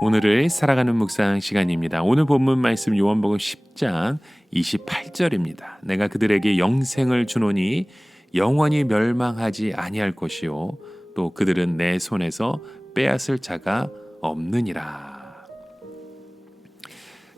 오늘을 살아가는 묵상 시간입니다. 오늘 본문 말씀 요한복음 10장 28절입니다. 내가 그들에게 영생을 주노니 영원히 멸망하지 아니할 것이요 또 그들은 내 손에서 빼앗을 자가 없느니라.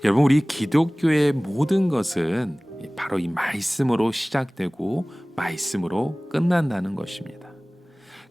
여러분 우리 기독교의 모든 것은 바로 이 말씀으로 시작되고 말씀으로 끝난다는 것입니다.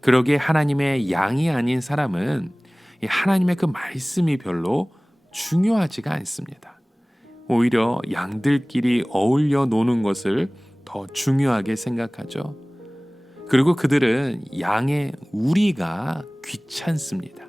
그러기에 하나님의 양이 아닌 사람은 이 하나님의 그 말씀이 별로 중요하지가 않습니다. 오히려 양들끼리 어울려 노는 것을 더 중요하게 생각하죠. 그리고 그들은 양의 우리가 귀찮습니다.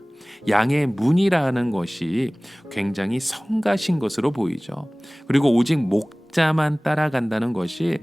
양의 문이라는 것이 굉장히 성가신 것으로 보이죠. 그리고 오직 목자만 따라간다는 것이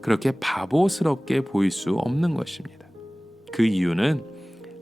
그렇게 바보스럽게 보일 수 없는 것입니다. 그 이유는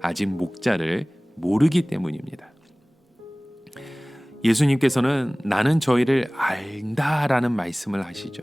아직 목자를 모르기 때문입니다. 예수님께서는 나는 저희를 안다라는 말씀을 하시죠.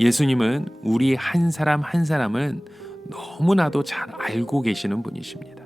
예수님은 우리 한 사람 한 사람은 너무나도 잘 알고 계시는 분이십니다.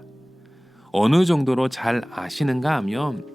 어느 정도로 잘 아시는가 하면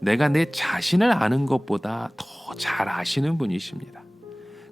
내가 내 자신을 아는 것보다 더 잘 아시는 분이십니다.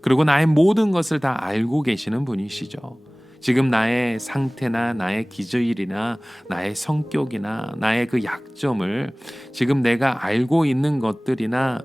그리고 나의 모든 것을 다 알고 계시는 분이시죠. 지금 나의 상태나 나의 기저일이나 나의 성격이나 나의 그 약점을 지금 내가 알고 있는 것들이나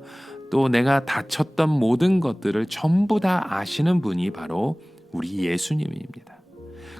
또 내가 다쳤던 모든 것들을 전부 다 아시는 분이 바로 우리 예수님입니다.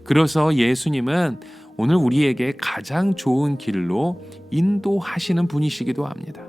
그래서 예수님은 오늘 우리에게 가장 좋은 길로 인도하시는 분이시기도 합니다.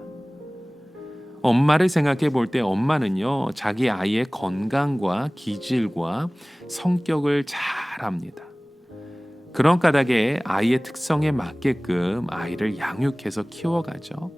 엄마를 생각해 볼 때 엄마는요, 자기 아이의 건강과 기질과 성격을 잘 압니다. 그런 까닭에 아이의 특성에 맞게끔 아이를 양육해서 키워가죠.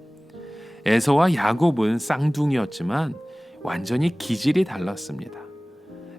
에서와 야곱은 쌍둥이였지만 완전히 기질이 달랐습니다.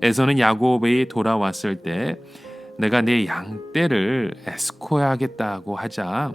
에서는 야곱이 돌아왔을 때 내가 내 양떼를 에스코하겠다고 하자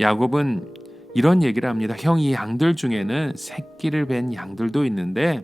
야곱은 이런 얘기를 합니다. 형 이 양들 중에는 새끼를 뵌 양들도 있는데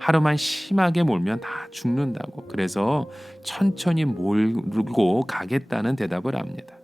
하루만 심하게 몰면 다 죽는다고. 그래서 천천히 몰고 가겠다는 대답을 합니다.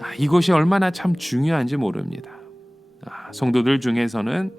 아, 이것이 얼마나 참 중요한지 모릅니다. 아, 성도들 중에서는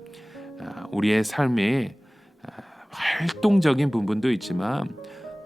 아, 우리의 삶에 아, 활동적인 부분도 있지만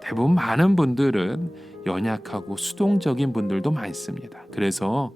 대부분 많은 분들은 연약하고 수동적인 분들도 많습니다. 그래서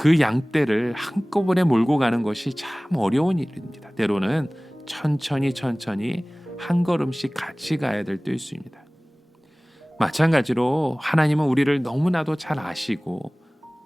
그 양떼를 한꺼번에 몰고 가는 것이 참 어려운 일입니다. 때로는 천천히 천천히 한 걸음씩 같이 가야 될 때도 있습니다. 마찬가지로 하나님은 우리를 너무나도 잘 아시고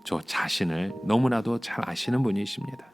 저 자신을 너무나도 잘 아시는 분이십니다.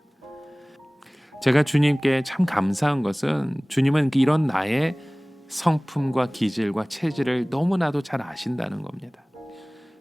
제가 주님께 참 감사한 것은 주님은 이런 나의 성품과 기질과 체질을 너무나도 잘 아신다는 겁니다.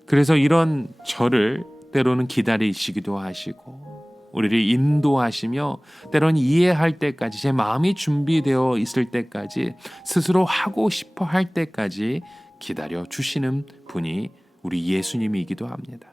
그래서 이런 저를 때로는 기다리시기도 하시고 우리를 인도하시며 때로는 이해할 때까지 제 마음이 준비되어 있을 때까지 스스로 하고 싶어 할 때까지 기다려 주시는 분이 우리 예수님이기도 합니다.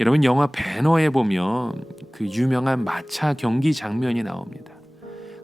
여러분 영화 배너에 보면 그 유명한 마차 경기 장면이 나옵니다.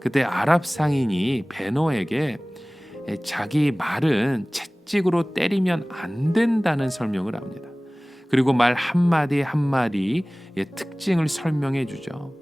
그때 아랍 상인이 배너에게 자기 말은 채찍으로 때리면 안 된다는 설명을 합니다. 그리고 말 한마디 한마디의 특징을 설명해 주죠.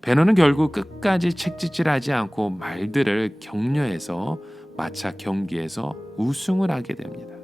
배너는 결국 끝까지 책짓질하지 않고 말들을 격려해서 마차 경기에서 우승을 하게 됩니다.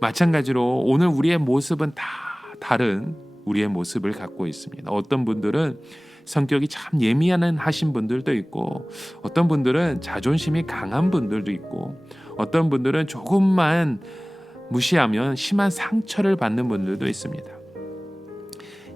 마찬가지로 오늘 우리의 모습은 다 다른 우리의 모습을 갖고 있습니다. 어떤 분들은 성격이 참 예민한 하신 분들도 있고 어떤 분들은 자존심이 강한 분들도 있고 어떤 분들은 조금만 무시하면 심한 상처를 받는 분들도 있습니다.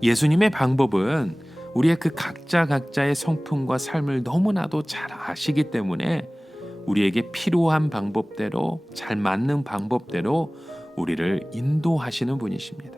예수님의 방법은 우리의 그 각자 각자의 성품과 삶을 너무나도 잘 아시기 때문에 우리에게 필요한 방법대로 잘 맞는 방법대로 우리를 인도하시는 분이십니다.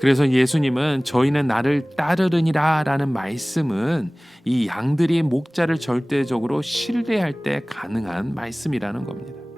그래서 예수님은 저희는 나를 따르느니라라는 말씀은 이 양들이 목자를 절대적으로 신뢰할 때 가능한 말씀이라는 겁니다.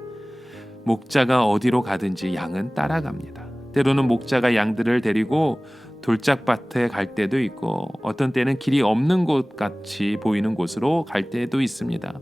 목자가 어디로 가든지 양은 따라갑니다. 때로는 목자가 양들을 데리고 돌짝밭에 갈 때도 있고 어떤 때는 길이 없는 곳 같이 보이는 곳으로 갈 때도 있습니다.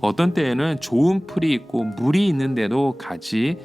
어떤 때에는 좋은 풀이 있고 물이 있는데도 가지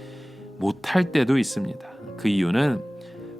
못할 때도 있습니다. 그 이유는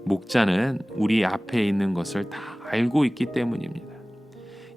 목자는 우리 앞에 있는 것을 다 알고 있기 때문입니다.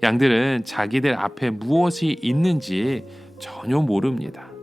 양들은 자기들 앞에 무엇이 있는지 전혀 모릅니다.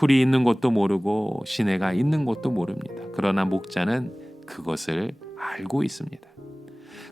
풀이 있는 것도 모르고 시내가 있는 것도 모릅니다. 그러나 목자는 그것을 알고 있습니다.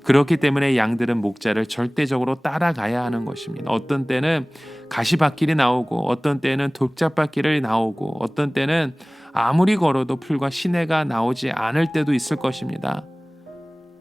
그렇기 때문에 양들은 목자를 절대적으로 따라가야 하는 것입니다. 어떤 때는 가시밭길이 나오고 어떤 때는 돌짝밭길이 나오고 어떤 때는 아무리 걸어도 풀과 시내가 나오지 않을 때도 있을 것입니다.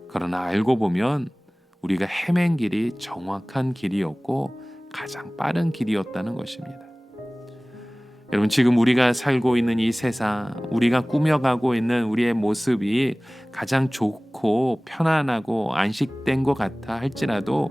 그러나 알고 보면 우리가 헤맨 길이 정확한 길이었고 가장 빠른 길이었다는 것입니다. 여러분 지금 우리가 살고 있는 이 세상, 우리가 꾸며가고 있는 우리의 모습이 가장 좋고 편안하고 안식된 것 같아 할지라도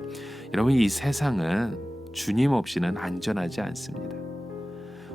여러분 이 세상은 주님 없이는 안전하지 않습니다.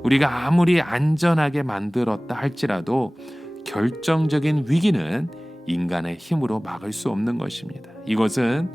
우리가 아무리 안전하게 만들었다 할지라도 결정적인 위기는 인간의 힘으로 막을 수 없는 것입니다. 이것은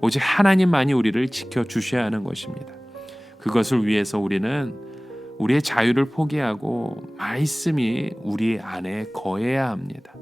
오직 하나님만이 우리를 지켜 주셔야 하는 것입니다. 그것을 위해서 우리는 우리의 자유를 포기하고 말씀이 우리 안에 거해야 합니다.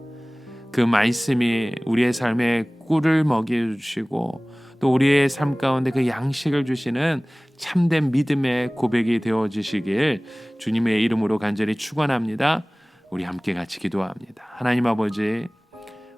그 말씀이 우리의 삶에 꿀을 먹여 주시고 또 우리의 삶 가운데 그 양식을 주시는 참된 믿음의 고백이 되어 주시길 주님의 이름으로 간절히 축원합니다. 우리 함께 같이 기도합니다. 하나님 아버지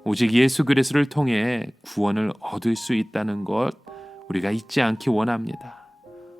오직 예수 그리스도를 통해 구원을 얻을 수 있다는 것 우리가 잊지 않기 원합니다.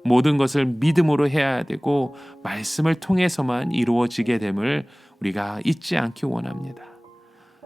모든 것을 믿음으로 해야 되고 말씀을 통해서만 이루어지게 됨을 우리가 잊지 않기 원합니다.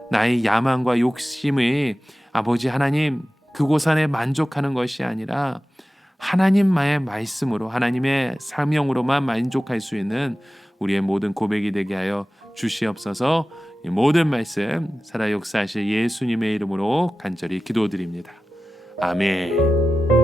나의 야망과 욕심이 아버지 하나님 그곳 안에 만족하는 것이 아니라 하나님만의 말씀으로 하나님의 사명으로만 만족할 수 있는 우리의 모든 고백이 되게 하여 주시옵소서. 이 모든 말씀 살아 역사하실 예수님의 이름으로 간절히 기도드립니다. 아멘.